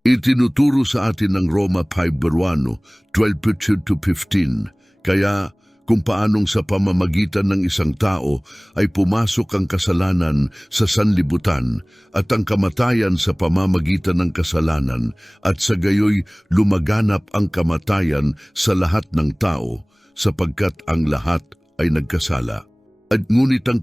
Itinuturo sa atin ng Roma 5 Beruano 12 to 15. Kaya kung paanong sa pamamagitan ng isang tao ay pumasok ang kasalanan sa sanlibutan at ang kamatayan sa pamamagitan ng kasalanan at sa gayoy lumaganap ang kamatayan sa lahat ng tao sapagkat ang lahat ay nagkasala. At ngunit ang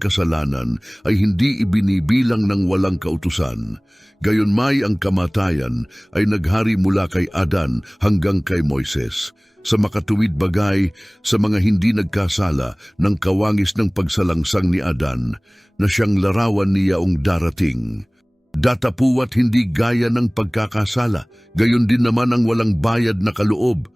kasalanan ay hindi ibinibilang ng walang kautusan. Gayon may ang kamatayan ay naghari mula kay Adan hanggang kay Moises. Sa makatuwid bagay sa mga hindi nagkasala ng kawangis ng pagsalangsang ni Adan na siyang larawan niyaong darating. Datapuwat hindi gaya ng pagkakasala, gayon din naman ang walang bayad na kaloob,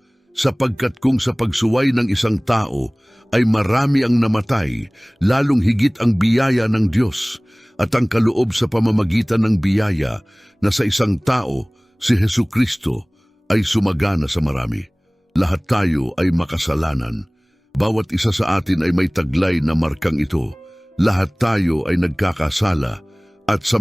sapagkat kung sa pagsuway ng isang tao ay marami ang namatay, lalong higit ang biyaya ng Diyos at ang kaloob sa pamamagitan ng biyaya na sa isang tao, si Hesu Kristo, ay sumagana sa marami. Lahat tayo ay makasalanan. Bawat isa sa atin ay may taglay na markang ito. Lahat tayo ay nagkakasala at sa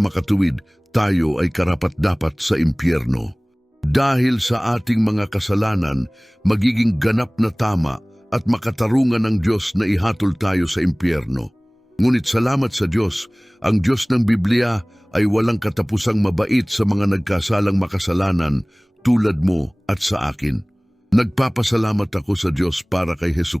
makatuwid tayo ay karapat-dapat sa impyerno. Dahil sa ating mga kasalanan, magiging ganap na tama at makatarungan ng Diyos na ihatol tayo sa impyerno. Ngunit salamat sa Diyos, ang Diyos ng Biblia ay walang katapusang mabait sa mga nagkasalang makasalanan tulad mo at sa akin. Nagpapasalamat ako sa Diyos para kay Hesu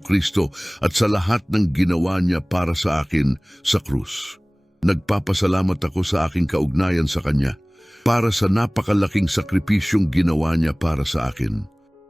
Kristo at sa lahat ng ginawa niya para sa akin sa krus. Nagpapasalamat ako sa aking kaugnayan sa Kanya para sa napakalaking sakripisyong ginawa niya para sa akin.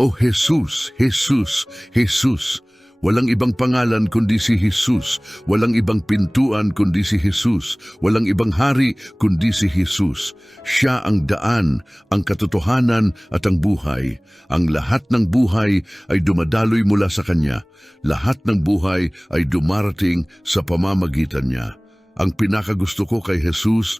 O Jesus, Jesus, Jesus, walang ibang pangalan kundi si Jesus, walang ibang pintuan kundi si Jesus, walang ibang hari kundi si Jesus. Siya ang daan, ang katotohanan at ang buhay. Ang lahat ng buhay ay dumadaloy mula sa Kanya. Lahat ng buhay ay dumarating sa pamamagitan niya. Ang pinakagusto ko kay Jesus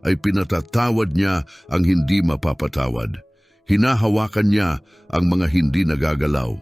ay pinatatawad niya ang hindi mapapatawad. Hinahawakan niya ang mga hindi nagagalaw.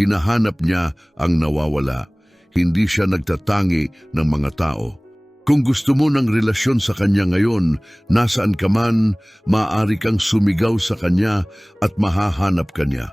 Hinahanap niya ang nawawala. Hindi siya nagtatangi ng mga tao. Kung gusto mo ng relasyon sa Kanya ngayon, nasaan ka man, maaari kang sumigaw sa Kanya at mahahanap Kanya.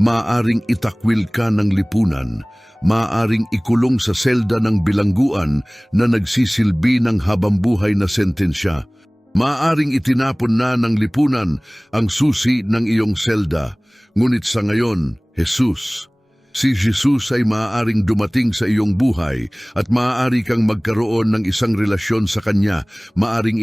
Maaring itakwil ka ng lipunan, maaring ikulong sa selda ng bilangguan na nagsisilbi ng habambuhay na sentensya. Maaring itinapon na ng lipunan ang susi ng iyong selda, ngunit sa ngayon, Jesus, Si Jesus ay maaaring dumating sa iyong buhay at maaari kang magkaroon ng isang relasyon sa Kanya. Maaring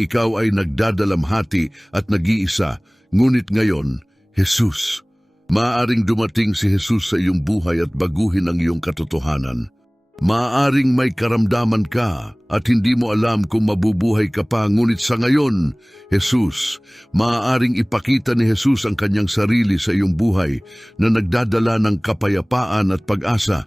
ikaw ay nagdadalamhati at nag-iisa. Ngunit ngayon, Jesus. Maaring dumating si Jesus sa iyong buhay at baguhin ang iyong katotohanan. Maaring may karamdaman ka at hindi mo alam kung mabubuhay ka pa ngunit sa ngayon, Jesus, maaaring ipakita ni Jesus ang kanyang sarili sa iyong buhay na nagdadala ng kapayapaan at pag-asa.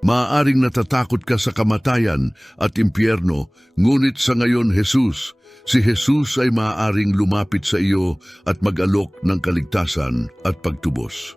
Maaaring natatakot ka sa kamatayan at impyerno, ngunit sa ngayon, Jesus, si Jesus ay maaaring lumapit sa iyo at mag-alok ng kaligtasan at pagtubos.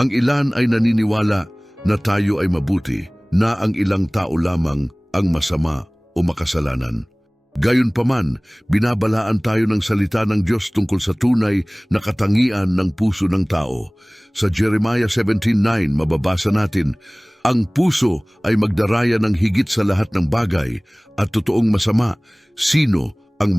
Ang ilan ay naniniwala na tayo ay mabuti, na ang ilang tao lamang ang masama o makasalanan. Gayunpaman, binabalaan tayo ng salita ng Diyos tungkol sa tunay na katangian ng puso ng tao. Sa Jeremiah 17.9 mababasa natin, Ang puso ay magdaraya ng higit sa lahat ng bagay at totoong masama, sino ang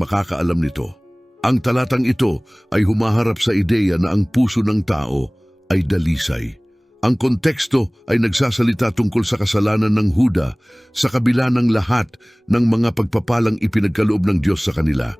makakaalam nito? Ang talatang ito ay humaharap sa ideya na ang puso ng tao ay dalisay. Ang konteksto ay nagsasalita tungkol sa kasalanan ng Huda sa kabila ng lahat ng mga pagpapalang ipinagkaloob ng Diyos sa kanila.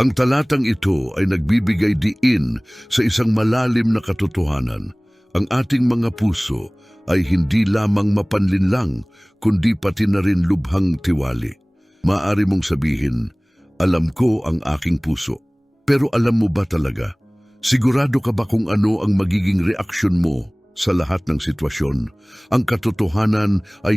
Ang talatang ito ay nagbibigay diin sa isang malalim na katotohanan. Ang ating mga puso ay hindi lamang mapanlinlang, kundi pati na rin lubhang tiwali. Maari mong sabihin, alam ko ang aking puso. Pero alam mo ba talaga? Sigurado ka ba kung ano ang magiging reaksyon mo sa lahat ng sitwasyon. Ang katotohanan ay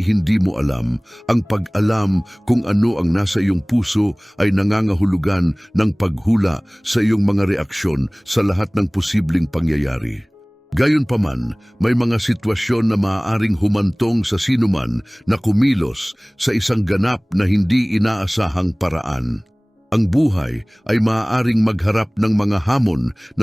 hindi mo alam. Ang pag-alam kung ano ang nasa iyong puso ay nangangahulugan ng paghula sa iyong mga reaksyon sa lahat ng posibleng pangyayari. Gayunpaman, may mga sitwasyon na maaaring humantong sa sinuman na kumilos sa isang ganap na hindi inaasahang paraan. Ang buhay ay maaaring magharap ng mga hamon na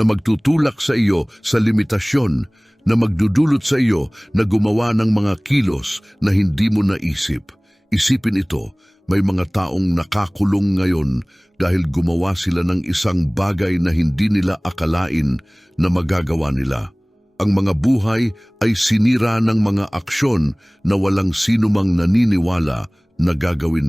magtutulak sa iyo sa limitasyon na magdudulot sa iyo na gumawa ng mga kilos na hindi mo naisip. Isipin ito, may mga taong nakakulong ngayon dahil gumawa sila ng isang bagay na hindi nila akalain na magagawa nila. Ang mga buhay ay sinira ng mga aksyon na walang sinumang naniniwala na gagawin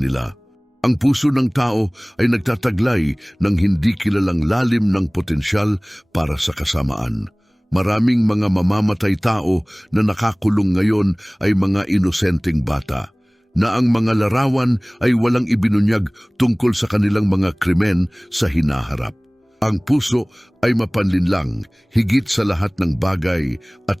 nila. Ang puso ng tao ay nagtataglay ng hindi kilalang lalim ng potensyal para sa kasamaan. Maraming mga mamamatay tao na nakakulong ngayon ay mga inosenteng bata, na ang mga larawan ay walang ibinunyag tungkol sa kanilang mga krimen sa hinaharap. Ang puso ay mapanlinlang, higit sa lahat ng bagay at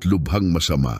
lubhang masama.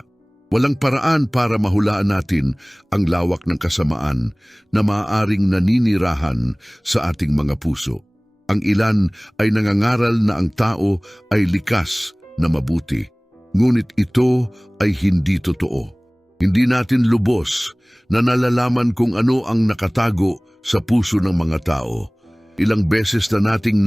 Walang paraan para mahulaan natin ang lawak ng kasamaan na maaaring naninirahan sa ating mga puso. Ang ilan ay nangangaral na ang tao ay likas na mabuti. Ngunit ito ay hindi totoo. Hindi natin lubos na nalalaman kung ano ang nakatago sa puso ng mga tao. Ilang beses na nating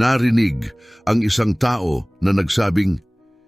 narinig ang isang tao na nagsabing,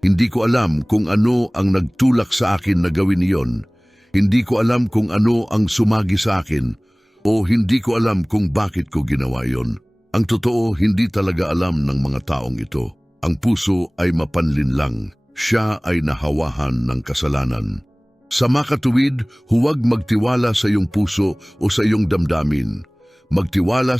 hindi ko alam kung ano ang nagtulak sa akin na gawin iyon. Hindi ko alam kung ano ang sumagi sa akin o hindi ko alam kung bakit ko ginawa yon. Ang totoo, hindi talaga alam ng mga taong ito. Ang puso ay mapanlinlang. Siya ay nahawahan ng kasalanan. Sa makatuwid, huwag magtiwala sa iyong puso o sa iyong damdamin. Magtiwala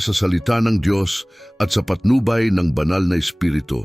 sa salita ng Diyos at sa patnubay ng banal na Espiritu.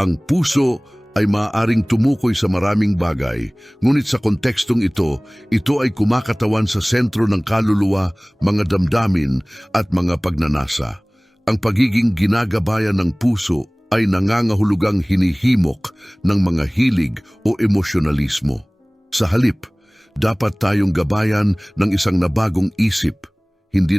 Ang puso ay maaaring tumukoy sa maraming bagay, ngunit sa kontekstong ito, ito ay kumakatawan sa sentro ng kaluluwa, mga damdamin at mga pagnanasa. Ang pagiging ginagabayan ng puso ay nangangahulugang hinihimok ng mga hilig o emosyonalismo. Sa halip, dapat tayong gabayan ng isang nabagong isip, hindi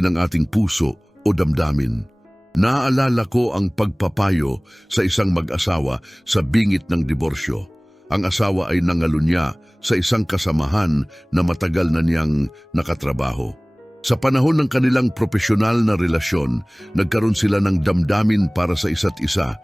ng ating puso o damdamin. Naalala ko ang pagpapayo sa isang mag-asawa sa bingit ng diborsyo. Ang asawa ay nangalunya sa isang kasamahan na matagal na niyang nakatrabaho. Sa panahon ng kanilang profesional na relasyon, nagkaroon sila ng damdamin para sa isa't isa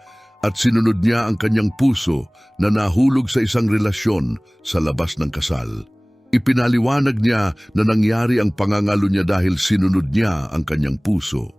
at sinunod niya ang kanyang puso na nahulog sa isang relasyon sa labas ng kasal. Ipinaliwanag niya na nangyari ang pangangalo niya dahil sinunod niya ang kanyang puso.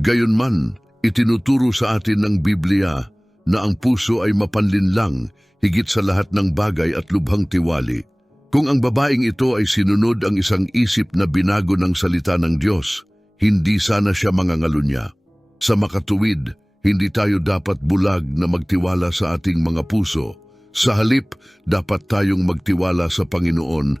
Gayunman, itinuturo sa atin ng Biblia na ang puso ay mapanlinlang higit sa lahat ng bagay at lubhang tiwali. Kung ang babaeng ito ay sinunod ang isang isip na binago ng salita ng Diyos, hindi sana siya mangangalunya. Sa makatuwid, hindi tayo dapat bulag na magtiwala sa ating mga puso. Sa halip, dapat tayong magtiwala sa Panginoon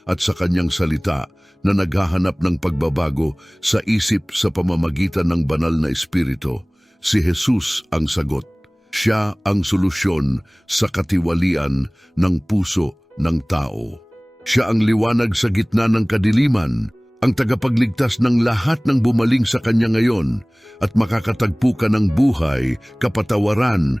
at sa Kanyang salita na naghahanap ng pagbabago sa isip sa pamamagitan ng banal na espiritu. Si Jesus ang sagot. Siya ang solusyon sa katiwalian ng puso ng tao. Siya ang liwanag sa gitna ng kadiliman, ang tagapagligtas ng lahat ng bumaling sa Kanya ngayon at makakatagpo ka ng buhay, kapatawaran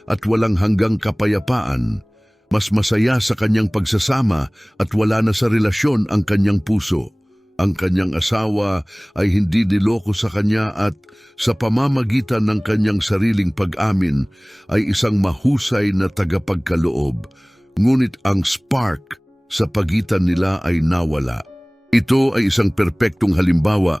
at walang hanggang kapayapaan. Mas masaya sa kanyang pagsasama at wala na sa relasyon ang kanyang puso. Ang kanyang asawa ay hindi niloko sa kanya at sa pamamagitan ng kanyang sariling pag-amin ay isang mahusay na tagapagkaloob. Ngunit ang spark sa pagitan nila ay nawala. Ito ay isang perpektong halimbawa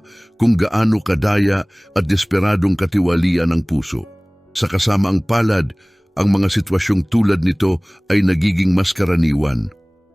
kung gaano kadaya at desperadong katiwalian ng puso. Sa kasamaang palad, ang mga sitwasyong tulad nito ay nagiging mas karaniwan.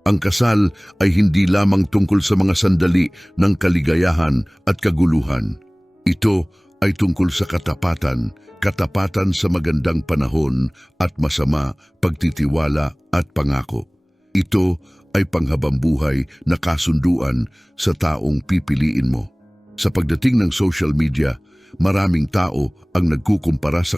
Ang kasal ay hindi lamang tungkol sa mga sandali ng kaligayahan at kaguluhan. Ito ay tungkol sa katapatan, katapatan sa magandang panahon at masama, pagtitiwala at pangako. Ito ay panghabang buhay na kasunduan sa taong pipiliin mo. Sa pagdating ng social media, maraming tao ang nagkukumpara sa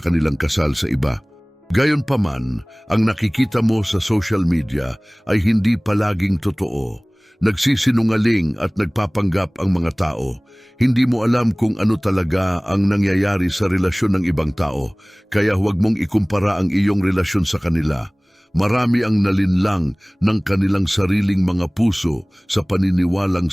kanilang kasal sa iba. Gayon pa man, ang nakikita mo sa social media ay hindi palaging totoo. Nagsisinungaling at nagpapanggap ang mga tao. Hindi mo alam kung ano talaga ang nangyayari sa relasyon ng ibang tao, kaya huwag mong ikumpara ang iyong relasyon sa kanila. Marami ang nalinlang ng kanilang sariling mga puso sa paniniwalang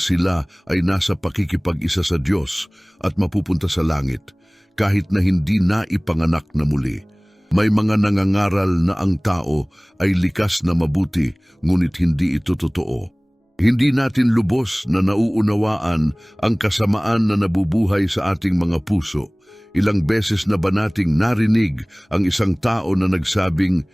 sila ay nasa pakikipag-isa sa Diyos at mapupunta sa langit. kahit na hindi na ipanganak na muli. May mga nangangaral na ang tao ay likas na mabuti, ngunit hindi ito totoo. Hindi natin lubos na nauunawaan ang kasamaan na nabubuhay sa ating mga puso. Ilang beses na ba nating narinig ang isang tao na nagsabing,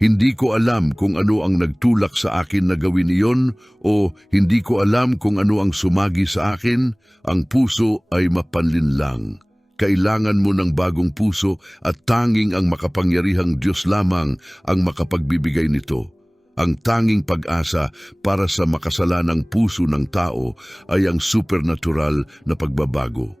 hindi ko alam kung ano ang nagtulak sa akin na gawin iyon o hindi ko alam kung ano ang sumagi sa akin, ang puso ay mapanlinlang. Kailangan mo ng bagong puso at tanging ang makapangyarihang Diyos lamang ang makapagbibigay nito. Ang tanging pag-asa para sa makasalanang puso ng tao ay ang supernatural na pagbabago.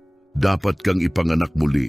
Dapat kang ipanganak muli.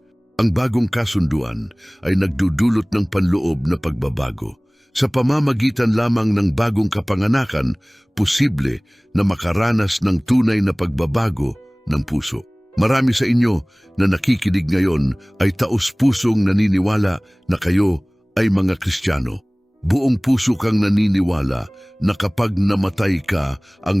Ang bagong kasunduan ay nagdudulot ng panloob na pagbabago. Sa pamamagitan lamang ng bagong kapanganakan, posible na makaranas ng tunay na pagbabago ng puso. Marami sa inyo na nakikinig ngayon ay taos-pusong naniniwala na kayo ay mga Kristiyano. Buong puso kang naniniwala na kapag namatay ka, ang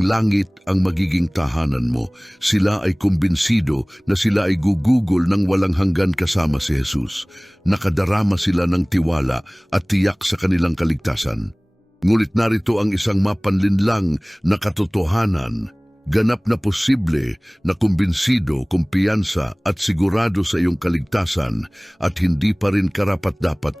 langit ang magiging tahanan mo. Sila ay kumbinsido na sila ay gugugol ng walang hanggan kasama si Jesus. Nakadarama sila ng tiwala at tiyak sa kanilang kaligtasan. Ngunit narito ang isang mapanlinlang na katotohanan. Ganap na posible na kumbinsido, kumpiyansa at sigurado sa iyong kaligtasan at hindi pa rin karapat-dapat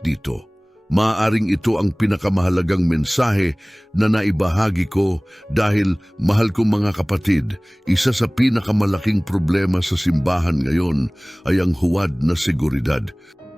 dito. Maaring ito ang pinakamahalagang mensahe na naibahagi ko dahil mahal kong mga kapatid, isa sa pinakamalaking problema sa simbahan ngayon ay ang huwad na seguridad.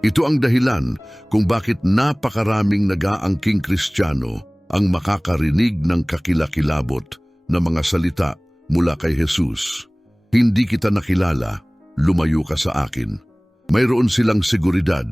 Ito ang dahilan kung bakit napakaraming nag-aangking kristyano ang makakarinig ng kakilakilabot na mga salita mula kay Jesus. Hindi kita nakilala, lumayo ka sa akin. Mayroon silang seguridad,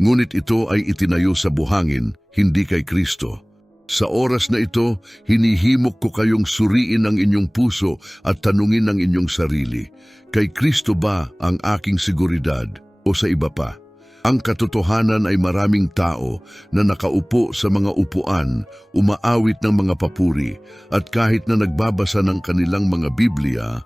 ngunit ito ay itinayo sa buhangin, hindi kay Kristo. Sa oras na ito, hinihimok ko kayong suriin ang inyong puso at tanungin ang inyong sarili. Kay Kristo ba ang aking seguridad o sa iba pa? Ang katotohanan ay maraming tao na nakaupo sa mga upuan, umaawit ng mga papuri, at kahit na nagbabasa ng kanilang mga Biblia,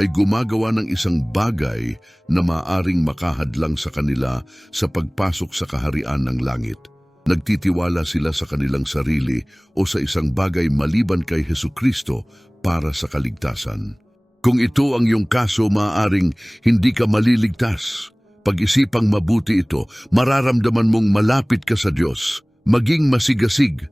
ay gumagawa ng isang bagay na maaring makahadlang sa kanila sa pagpasok sa kaharian ng langit. Nagtitiwala sila sa kanilang sarili o sa isang bagay maliban kay Heso Kristo para sa kaligtasan. Kung ito ang iyong kaso, maaring hindi ka maliligtas. Pag-isipang mabuti ito, mararamdaman mong malapit ka sa Diyos. Maging masigasig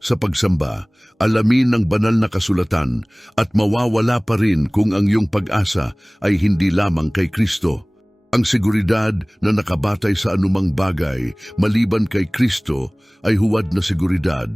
sa pagsamba, alamin ng banal na kasulatan at mawawala pa rin kung ang iyong pag-asa ay hindi lamang kay Kristo. Ang seguridad na nakabatay sa anumang bagay maliban kay Kristo ay huwad na seguridad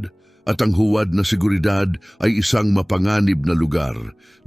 at ang huwad na seguridad ay isang mapanganib na lugar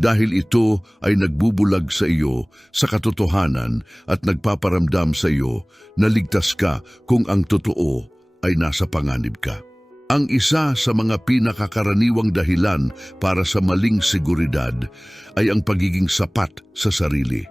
dahil ito ay nagbubulag sa iyo sa katotohanan at nagpaparamdam sa iyo na ligtas ka kung ang totoo ay nasa panganib ka. Ang isa sa mga pinakakaraniwang dahilan para sa maling seguridad ay ang pagiging sapat sa sarili.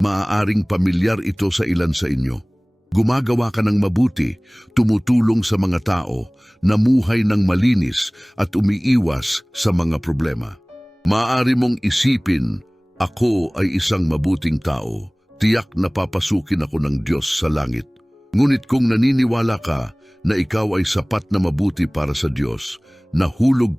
Maaaring pamilyar ito sa ilan sa inyo. Gumagawa ka ng mabuti, tumutulong sa mga tao, namuhay ng malinis at umiiwas sa mga problema. Maaari mong isipin, ako ay isang mabuting tao, tiyak na papasukin ako ng Diyos sa langit. Ngunit kung naniniwala ka na ikaw ay sapat na mabuti para sa Diyos, nahulog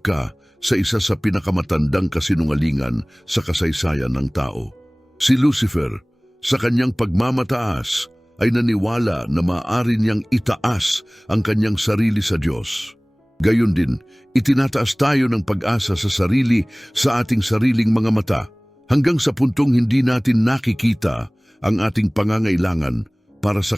ka sa isa sa pinakamatandang kasinungalingan sa kasaysayan ng tao. Si Lucifer, sa kanyang pagmamataas, ay naniwala na maaari niyang itaas ang kanyang sarili sa Diyos. Gayon din, itinataas tayo ng pag-asa sa sarili sa ating sariling mga mata hanggang sa puntong hindi natin nakikita ang ating pangangailangan para sa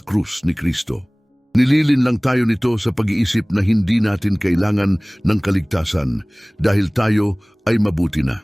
krus ni Kristo. Nililin lang tayo nito sa pag-iisip na hindi natin kailangan ng kaligtasan dahil tayo ay mabuti na.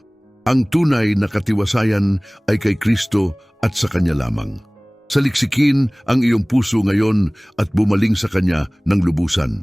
Ang tunay na katiwasayan ay kay Kristo at sa Kanya lamang. Saliksikin ang iyong puso ngayon at bumaling sa Kanya ng lubusan.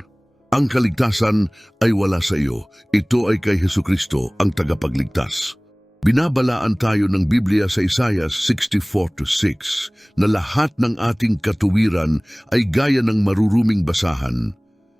Ang kaligtasan ay wala sa iyo. Ito ay kay Heso Kristo ang tagapagligtas. Binabalaan tayo ng Biblia sa Isaiah 64-6 na lahat ng ating katuwiran ay gaya ng maruruming basahan.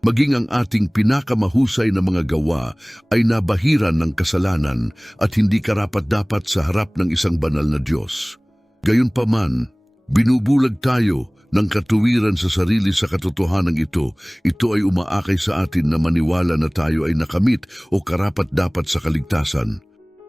Maging ang ating pinakamahusay na mga gawa ay nabahiran ng kasalanan at hindi karapat-dapat sa harap ng isang banal na Diyos. Gayunpaman, binubulag tayo ng katuwiran sa sarili sa katotohanan ito, ito ay umaakay sa atin na maniwala na tayo ay nakamit o karapat dapat sa kaligtasan.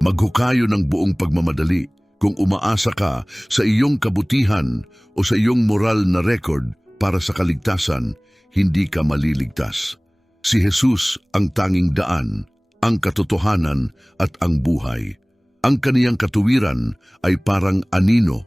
Maghukayo ng buong pagmamadali kung umaasa ka sa iyong kabutihan o sa iyong moral na record para sa kaligtasan, hindi ka maliligtas. Si Jesus ang tanging daan, ang katotohanan at ang buhay. Ang kaniyang katuwiran ay parang anino.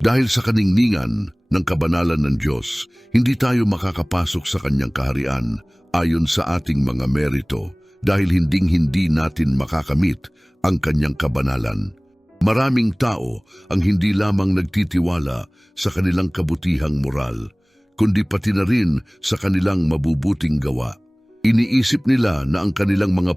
Dahil sa kaningningan ng kabanalan ng Diyos, hindi tayo makakapasok sa kanyang kaharian ayon sa ating mga merito dahil hinding-hindi natin makakamit ang kanyang kabanalan. Maraming tao ang hindi lamang nagtitiwala sa kanilang kabutihang moral, kundi pati na rin sa kanilang mabubuting gawa. Iniisip nila na ang kanilang mga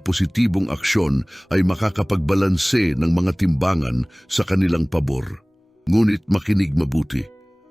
positibong aksyon ay makakapagbalanse ng mga timbangan sa kanilang pabor. Ngunit makinig mabuti,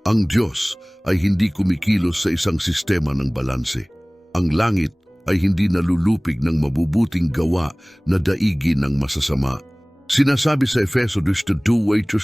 ang Diyos ay hindi kumikilos sa isang sistema ng balanse. Ang langit ay hindi nalulupig ng mabubuting gawa na daigi ng masasama. Sinasabi sa Efeso 2.8-9,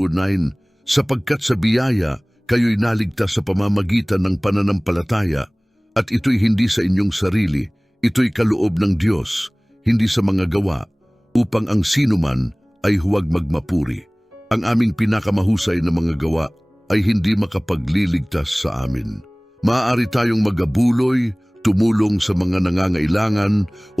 sapagkat sa biyaya kayo'y naligtas sa pamamagitan ng pananampalataya at ito'y hindi sa inyong sarili, ito'y kaloob ng Diyos, hindi sa mga gawa, upang ang sinuman ay huwag magmapuri. Ang aming pinakamahusay na mga gawa ay hindi makapagliligtas sa amin. Maaari tayong magabuloy, tumulong sa mga nangangailangan o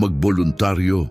magboluntaryo.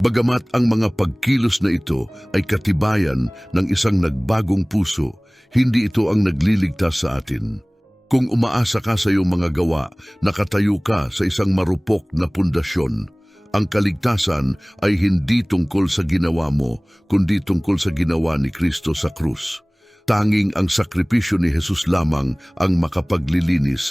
Bagamat ang mga pagkilos na ito ay katibayan ng isang nagbagong puso, hindi ito ang nagliligtas sa atin. Kung umaasa ka sa iyong mga gawa, nakatayo ka sa isang marupok na pundasyon. Ang kaligtasan ay hindi tungkol sa ginawa mo, kundi tungkol sa ginawa ni Kristo sa krus. Tanging ang sakripisyo ni Jesus lamang ang makapaglilinis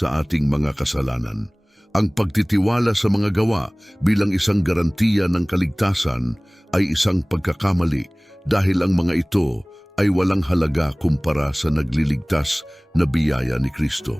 sa ating mga kasalanan. Ang pagtitiwala sa mga gawa bilang isang garantiya ng kaligtasan ay isang pagkakamali dahil ang mga ito ay walang halaga kumpara sa nagliligtas na biyaya ni Kristo.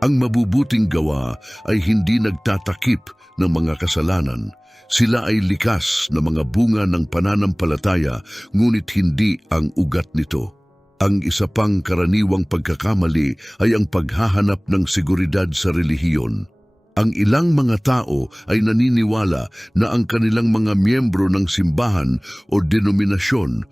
Ang mabubuting gawa ay hindi nagtatakip ng mga kasalanan. Sila ay likas na mga bunga ng pananampalataya ngunit hindi ang ugat nito. Ang isa pang karaniwang pagkakamali ay ang paghahanap ng seguridad sa relihiyon. Ang ilang mga tao ay naniniwala na ang kanilang mga miyembro ng simbahan o denominasyon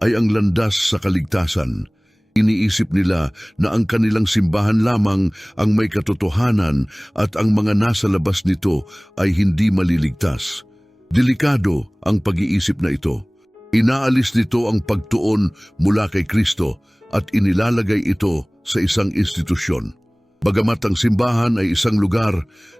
ay ang landas sa kaligtasan. Iniisip nila na ang kanilang simbahan lamang ang may katotohanan at ang mga nasa labas nito ay hindi maliligtas. Delikado ang pag-iisip na ito. Inaalis nito ang pagtuon mula kay Kristo at inilalagay ito sa isang institusyon. Bagamat ang simbahan ay isang lugar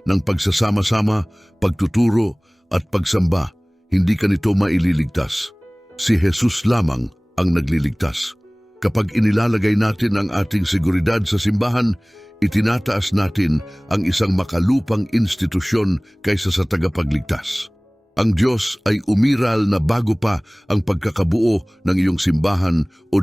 ng pagsasama-sama, pagtuturo at pagsamba, hindi ka nito maililigtas. Si Jesus lamang ang nagliligtas. Kapag inilalagay natin ang ating seguridad sa simbahan, itinataas natin ang isang makalupang institusyon kaysa sa tagapagligtas. Ang Diyos ay umiral na bago pa ang pagkakabuo ng iyong simbahan o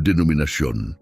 denominasyon.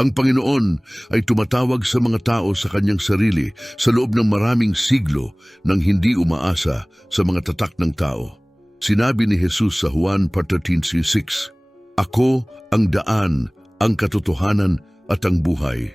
Ang Panginoon ay tumatawag sa mga tao sa kanyang sarili sa loob ng maraming siglo nang hindi umaasa sa mga tatak ng tao. Sinabi ni Jesus sa Juan 13.6, Ako ang daan, ang katotohanan at ang buhay.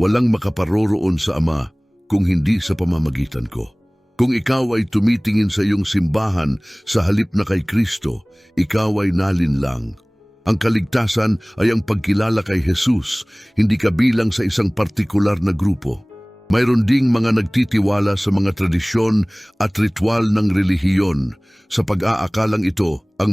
Walang makaparoroon sa Ama kung hindi sa pamamagitan ko. Kung ikaw ay tumitingin sa iyong simbahan sa halip na kay Kristo, ikaw ay nalinlang. Ang kaligtasan ay ang pagkilala kay Jesus, hindi kabilang sa isang partikular na grupo. Mayroon ding mga nagtitiwala sa mga tradisyon at ritual ng relihiyon sa pag-aakalang ito ang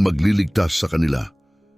magliligtas sa kanila.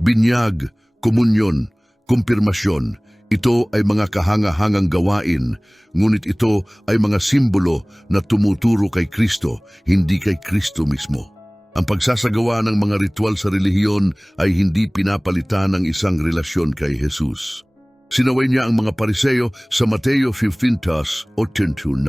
Binyag, komunyon, kumpirmasyon, ito ay mga kahanga-hangang gawain, ngunit ito ay mga simbolo na tumuturo kay Kristo, hindi kay Kristo mismo. Ang pagsasagawa ng mga ritual sa relihiyon ay hindi pinapalitan ng isang relasyon kay Jesus. Sinaway niya ang mga pariseyo sa Mateo 15 o 10-9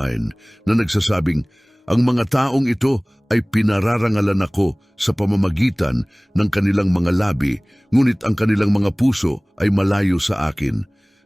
na nagsasabing, Ang mga taong ito ay pinararangalan ako sa pamamagitan ng kanilang mga labi, ngunit ang kanilang mga puso ay malayo sa akin.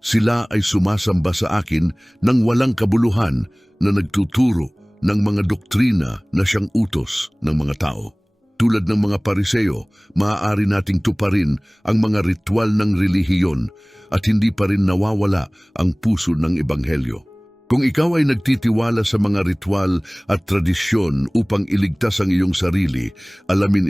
Sila ay sumasamba sa akin ng walang kabuluhan na nagtuturo ng mga doktrina na siyang utos ng mga tao. Tulad ng mga pariseyo, maaari nating tuparin ang mga ritual ng relihiyon at hindi pa rin nawawala ang puso ng ebanghelyo. Kung ikaw ay nagtitiwala sa mga ritual at tradisyon upang iligtas ang iyong sarili, alamin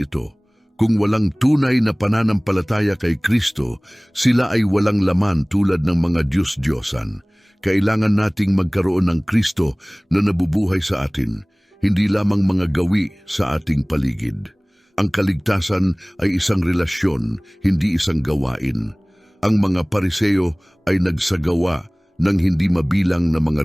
ito. Kung walang tunay na pananampalataya kay Kristo, sila ay walang laman tulad ng mga Diyos-Diyosan. Kailangan nating magkaroon ng Kristo na nabubuhay sa atin, hindi lamang mga gawi sa ating paligid. Ang kaligtasan ay isang relasyon, hindi isang gawain. Ang mga pariseo ay nagsagawa ng hindi mabilang na mga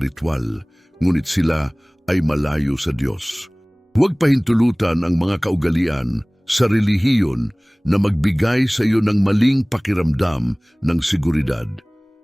ritual, ngunit sila ay malayo sa Diyos. Huwag pahintulutan ang mga kaugalian sa relihiyon na magbigay sa iyo ng maling pakiramdam ng seguridad.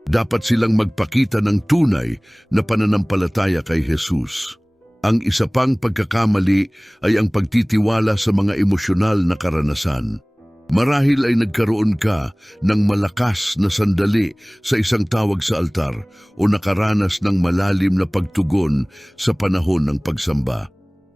Dapat silang magpakita ng tunay na pananampalataya kay Jesus. Ang isa pang pagkakamali ay ang pagtitiwala sa mga emosyonal na karanasan. Marahil ay nagkaroon ka ng malakas na sandali sa isang tawag sa altar o nakaranas ng malalim na pagtugon sa panahon ng pagsamba.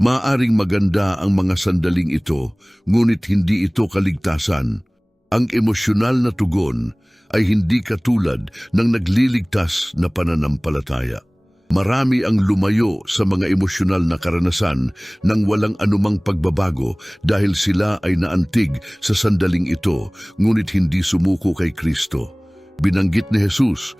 Maaring maganda ang mga sandaling ito, ngunit hindi ito kaligtasan. Ang emosyonal na tugon ay hindi katulad ng nagliligtas na pananampalataya. Marami ang lumayo sa mga emosyonal na karanasan nang walang anumang pagbabago dahil sila ay naantig sa sandaling ito ngunit hindi sumuko kay Kristo. Binanggit ni Jesus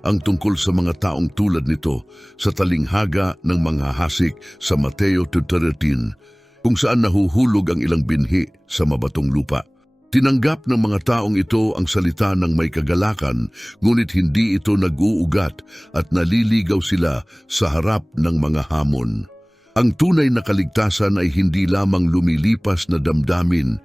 ang tungkol sa mga taong tulad nito sa talinghaga ng mga hasik sa Mateo 2.13 kung saan nahuhulog ang ilang binhi sa mabatong lupa. Tinanggap ng mga taong ito ang salita ng may kagalakan, ngunit hindi ito nag-uugat at naliligaw sila sa harap ng mga hamon. Ang tunay na kaligtasan ay hindi lamang lumilipas na damdamin,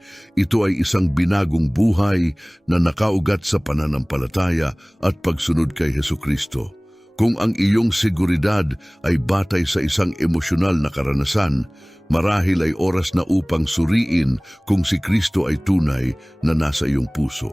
ito ay isang binagong buhay na nakaugat sa pananampalataya at pagsunod kay Heso Kristo. Kung ang iyong seguridad ay batay sa isang emosyonal na karanasan, marahil ay oras na upang suriin kung si Kristo ay tunay na nasa iyong puso.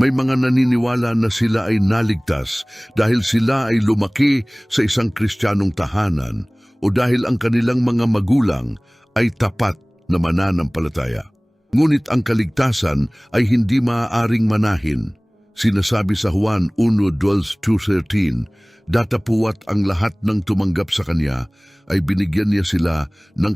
May mga naniniwala na sila ay naligtas dahil sila ay lumaki sa isang kristyanong tahanan o dahil ang kanilang mga magulang ay tapat na mananampalataya. Ngunit ang kaligtasan ay hindi maaaring manahin. Sinasabi sa Juan 1.12.13, Datapuwat ang lahat ng tumanggap sa Kanya ay binigyan niya sila ng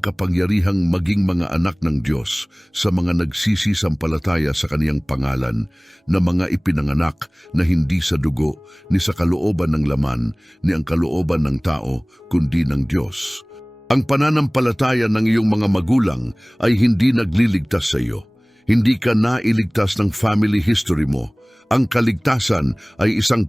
kapangyarihang maging mga anak ng Diyos sa mga nagsisisampalataya sa Kaniyang pangalan na mga ipinanganak na hindi sa dugo ni sa kalooban ng laman ni ang kalooban ng tao kundi ng Diyos. Ang pananampalataya ng iyong mga magulang ay hindi nagliligtas sa iyo. Hindi ka nailigtas ng family history mo. Ang kaligtasan ay isang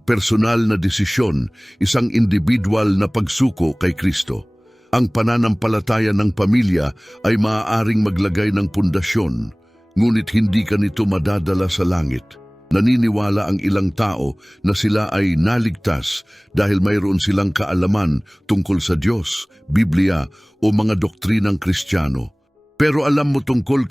personal na desisyon, isang individual na pagsuko kay Kristo. Ang pananampalataya ng pamilya ay maaaring maglagay ng pundasyon, ngunit hindi ka nito madadala sa langit. Naniniwala ang ilang tao na sila ay naligtas dahil mayroon silang kaalaman tungkol sa Diyos, Biblia o mga doktrinang Kristiyano. Pero alam mo tungkol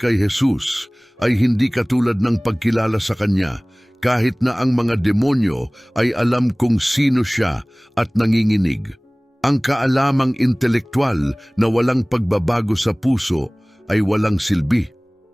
kay Jesus ay hindi katulad ng pagkilala sa Kanya kahit na ang mga demonyo ay alam kung sino siya at nanginginig. Ang kaalamang intelektual na walang pagbabago sa puso ay walang silbi.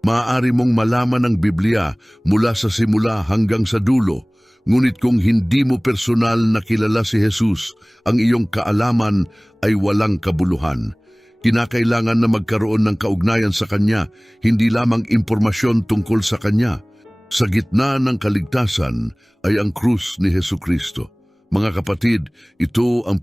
Maaari mong malaman ang Biblia mula sa simula hanggang sa dulo, ngunit kung hindi mo personal na kilala si Jesus, ang iyong kaalaman ay walang kabuluhan. Kinakailangan na magkaroon ng kaugnayan sa Kanya, hindi lamang impormasyon tungkol sa Kanya. Sa gitna ng kaligtasan ay ang krus ni Heso Kristo. Mga kapatid, ito ang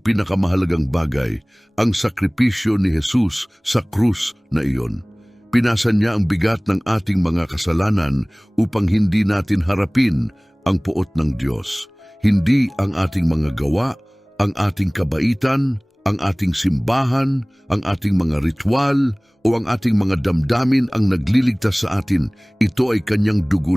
pinakamahalagang bagay, ang sakripisyo ni Jesus sa krus na iyon. Pinasan niya ang bigat ng ating mga kasalanan upang hindi natin harapin ang puot ng Diyos. Hindi ang ating mga gawa, ang ating kabaitan, ang ating simbahan, ang ating mga ritual, o ang ating mga damdamin ang nagliligtas sa atin, ito ay kanyang dugo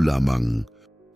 lamang.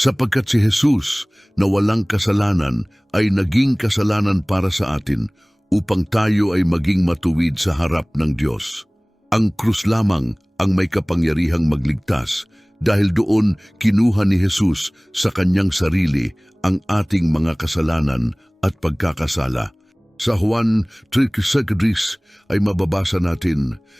Sapagkat si Jesus na walang kasalanan ay naging kasalanan para sa atin upang tayo ay maging matuwid sa harap ng Diyos. Ang krus lamang ang may kapangyarihang magligtas dahil doon kinuha ni Jesus sa kanyang sarili ang ating mga kasalanan at pagkakasala. Sa Juan 3.6 ay mababasa natin,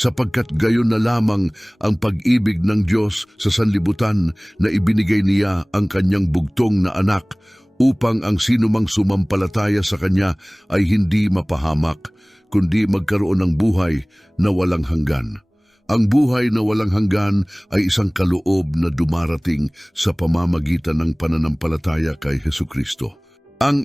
sapagkat gayon na lamang ang pag-ibig ng Diyos sa sanlibutan na ibinigay niya ang kanyang bugtong na anak upang ang sinumang sumampalataya sa Kanya ay hindi mapahamak, kundi magkaroon ng buhay na walang hanggan. Ang buhay na walang hanggan ay isang kaloob na dumarating sa pamamagitan ng pananampalataya kay Heso Kristo. Ang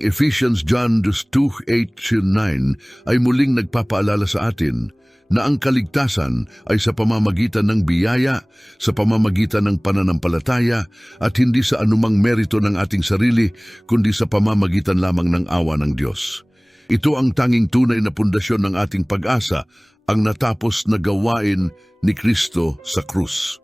Ephesians John 2, 8 9 ay muling nagpapaalala sa atin na ang kaligtasan ay sa pamamagitan ng biyaya, sa pamamagitan ng pananampalataya at hindi sa anumang merito ng ating sarili kundi sa pamamagitan lamang ng awa ng Diyos. Ito ang tanging tunay na pundasyon ng ating pag-asa, ang natapos na gawain ni Kristo sa krus.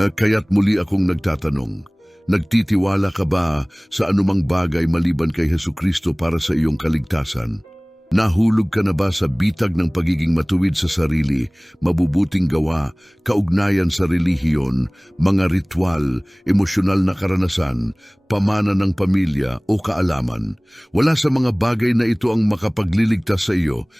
Eh, Kaya't muli akong nagtatanong, nagtitiwala ka ba sa anumang bagay maliban kay Heso Kristo para sa iyong kaligtasan? Nahulog ka na ba sa bitag ng pagiging matuwid sa sarili, mabubuting gawa, kaugnayan sa relihiyon, mga ritual, emosyonal na karanasan, pamana ng pamilya o kaalaman? Wala sa mga bagay na ito ang makapagliligtas sa iyo.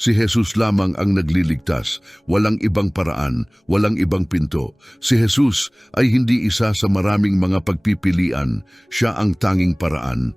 Si Jesus lamang ang nagliligtas. Walang ibang paraan, walang ibang pinto. Si Jesus ay hindi isa sa maraming mga pagpipilian. Siya ang tanging paraan.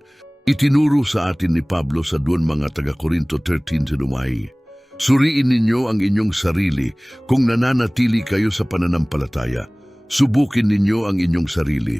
Itinuro sa atin ni Pablo sa doon mga taga-Korinto 13 tinumay. Suriin ninyo ang inyong sarili kung nananatili kayo sa pananampalataya. Subukin ninyo ang inyong sarili.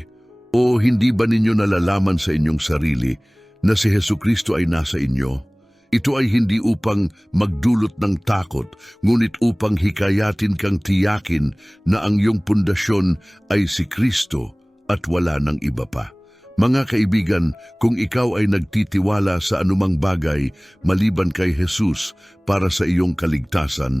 O hindi ba ninyo nalalaman sa inyong sarili na si Heso Kristo ay nasa inyo? Ito ay hindi upang magdulot ng takot, ngunit upang hikayatin kang tiyakin na ang iyong pundasyon ay si Kristo at wala ng iba pa. Mga kaibigan, kung ikaw ay nagtitiwala sa anumang bagay maliban kay Jesus para sa iyong kaligtasan,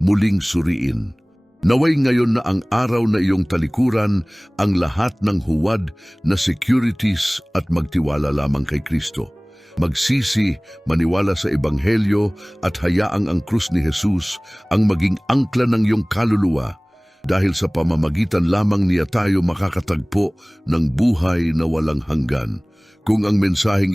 muling suriin. Naway ngayon na ang araw na iyong talikuran ang lahat ng huwad na securities at magtiwala lamang kay Kristo. Magsisi, maniwala sa Ebanghelyo at hayaang ang krus ni Jesus ang maging angkla ng iyong kaluluwa dahil sa pamamagitan lamang niya tayo makakatagpo ng buhay na walang hanggan. Kung ang mensaheng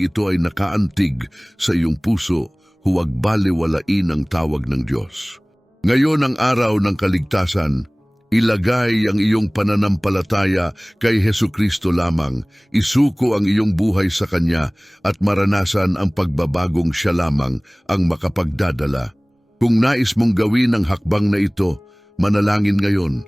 ito ay nakaantig sa iyong puso, huwag baliwalain ang tawag ng Diyos. Ngayon ang araw ng kaligtasan, ilagay ang iyong pananampalataya kay Heso Kristo lamang, isuko ang iyong buhay sa Kanya at maranasan ang pagbabagong siya lamang ang makapagdadala. Kung nais mong gawin ang hakbang na ito, manalangin ngayon,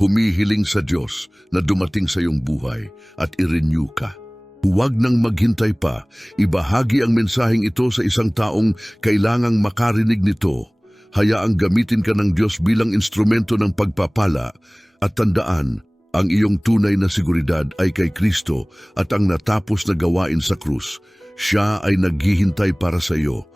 humihiling sa Diyos na dumating sa iyong buhay at i-renew ka. Huwag nang maghintay pa, ibahagi ang mensaheng ito sa isang taong kailangang makarinig nito. Hayaang gamitin ka ng Diyos bilang instrumento ng pagpapala at tandaan, ang iyong tunay na seguridad ay kay Kristo at ang natapos na gawain sa krus. Siya ay naghihintay para sa iyo.